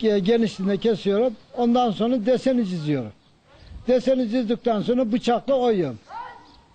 ge- genişliğinde kesiyorum. Ondan sonra deseni çiziyorum. Deseni çizdikten sonra bıçakla oyuyorum.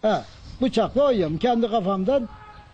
He, bıçakla oyuyorum. Kendi kafamdan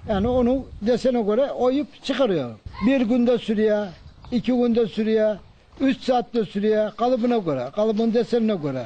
yani onu desene göre oyup çıkarıyorum. Bir günde sürüyor, iki günde sürüyor, üç saatte sürüyor. Kalıbına göre, kalıbın desenine göre.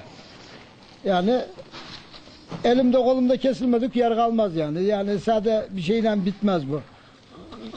Yani elimde kolumda kesilmedik yer kalmaz yani. Yani sade bir şeyle bitmez bu.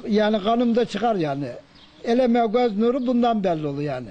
Yani kanımda çıkar yani. Eleme göz nuru bundan belli oluyor yani.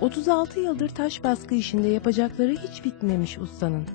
36 yıldır taş baskı işinde yapacakları hiç bitmemiş ustanın.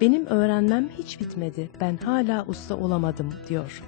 Benim öğrenmem hiç bitmedi. Ben hala usta olamadım diyor.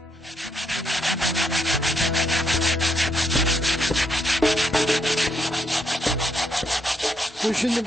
Bu şimdi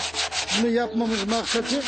bunu yapmamız maksatı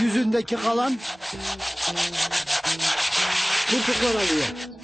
yüzündeki kalan kurtuklar alıyor.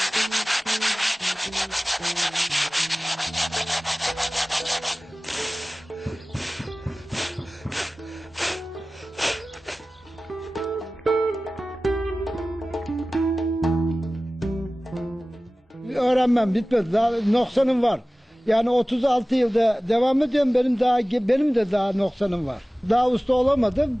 Öğrenmem bitmedi. Daha noksanım var. Yani 36 yılda devam ediyorum. Benim daha benim de daha noksanım var. Daha usta olamadım.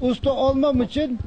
Usta olmam için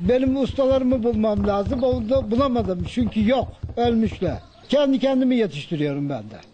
benim ustalarımı bulmam lazım. Onu da bulamadım. Çünkü yok. Ölmüşler. Kendi kendimi yetiştiriyorum ben de.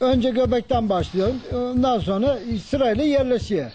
Önce göbekten başlıyorum. Ondan sonra sırayla yerleşiyor.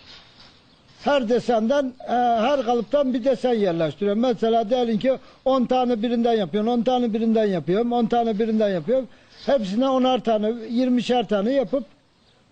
Her desenden, e, her kalıptan bir desen yerleştiriyorum. Mesela diyelim ki 10 tane birinden yapıyorum, 10 tane birinden yapıyorum, 10 tane birinden yapıyorum. Hepsine 10'ar tane, 20'şer tane yapıp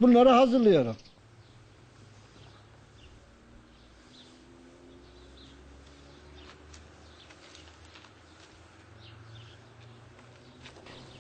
bunları hazırlıyorum.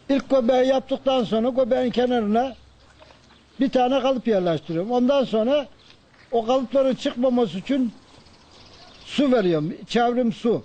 İlk göbeği yaptıktan sonra göbeğin kenarına bir tane kalıp yerleştiriyorum. Ondan sonra o kalıpların çıkmaması için su veriyorum. Çevrim su.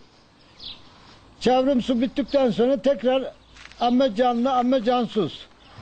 Çevrim su bittikten sonra tekrar amme canlı amme cansız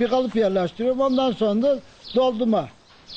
bir kalıp yerleştiriyorum. Ondan sonra da doldurma.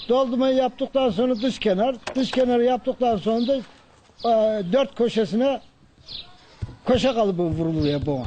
Doldumayı yaptıktan sonra dış kenar. Dış kenarı yaptıktan sonra da e, dört köşesine köşe kalıbı vuruluyor bu.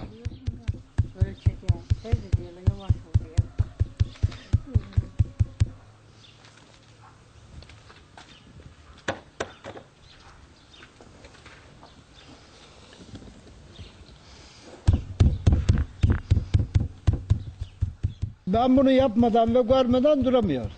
Ben bunu yapmadan ve görmeden duramıyorum.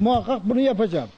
Muhakkak bunu yapacağım.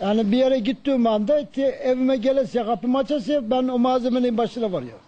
Yani bir yere gittiğim anda evime gelirse kapımı açarsa ben o malzemenin başına varıyorum.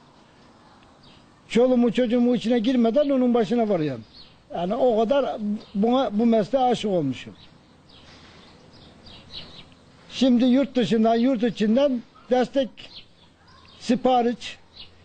Çoluğumu çocuğumu içine girmeden onun başına varıyorum. Yani o kadar buna bu mesleğe aşık olmuşum. Şimdi yurt dışından yurt içinden destek sipariş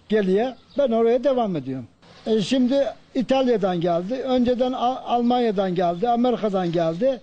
geliyor. Ben oraya devam ediyorum. E şimdi İtalya'dan geldi. Önceden Al- Almanya'dan geldi. Amerika'dan geldi.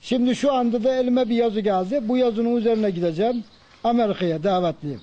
Şimdi şu anda da elime bir yazı geldi. Bu yazının üzerine gideceğim. Amerika'ya davetliyim.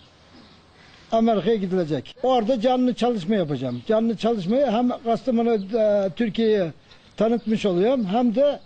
Amerika'ya gidilecek. Orada canlı çalışma yapacağım. Canlı çalışmayı hem Kastamonu e, Türkiye'ye tanıtmış oluyorum hem de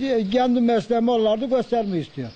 e, kendi mesleğimi oralarda göstermeyi istiyorum.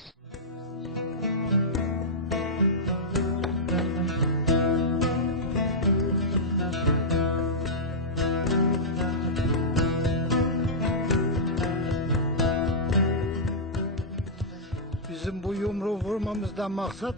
Vurmamızdan maksat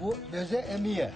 bu beze emiye.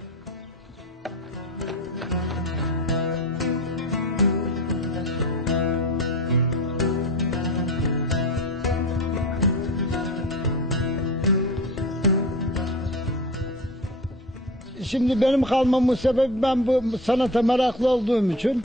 Şimdi benim kalmamın sebebi ben bu sanata meraklı olduğum için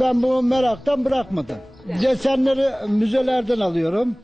ben bu meraktan bırakmadım. Desenleri müzelerden alıyorum.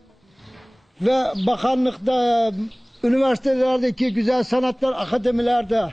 Ve bakanlıkta, üniversitelerdeki güzel sanatlar akademilerde,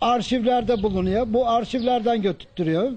arşivlerde bulunuyor. Bu arşivlerden götürtüyor.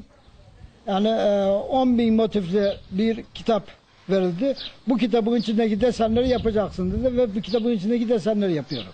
Yani e, 10 bin motifli bir kitap verildi. Bu kitabın içindeki desenleri yapacaksın dedi ve bu kitabın içindeki desenleri yapıyorum.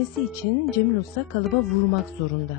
Emmesi için Cemil Usta kalıba vurmak zorunda.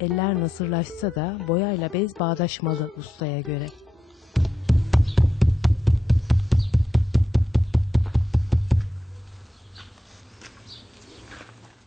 Eller nasırlaşsa da boyayla bez bağdaşmalı ustaya göre.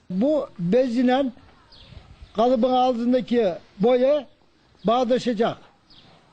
Bu bezinen kalıbın altındaki boya bağdaşacak.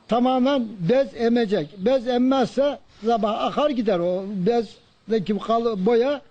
Tamamen bez emecek. Bez emmezse sabah akar gider o bezdeki boya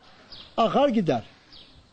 akar gider.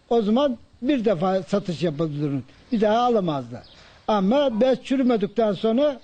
O zaman bir defa satış yapabilir. Bir daha alamazlar. Ama bez çürümedikten sonra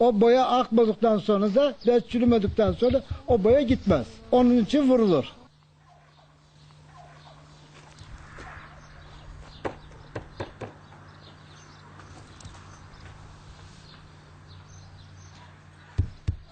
o boya akmadıktan sonra da bez çürümedikten sonra o boya gitmez. Onun için vurulur.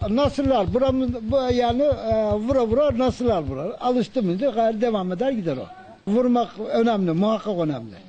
Nasırlar, buramın, bu yani e, vura vura nasırlar vura. Alıştı mıydı devam eder gider o. Vurmak önemli, muhakkak önemli.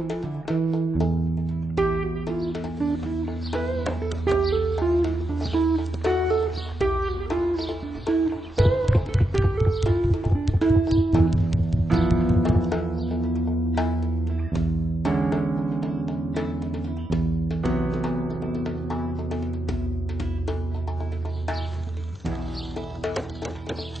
Gracias.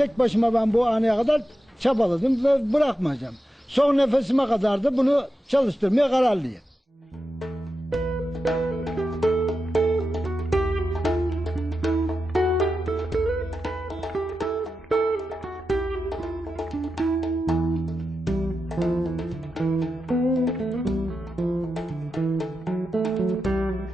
Tek başıma ben bu aneye kadar çabaladım ve bırakmayacağım. Son nefesime kadar da bunu çalıştırmaya kararlıyım.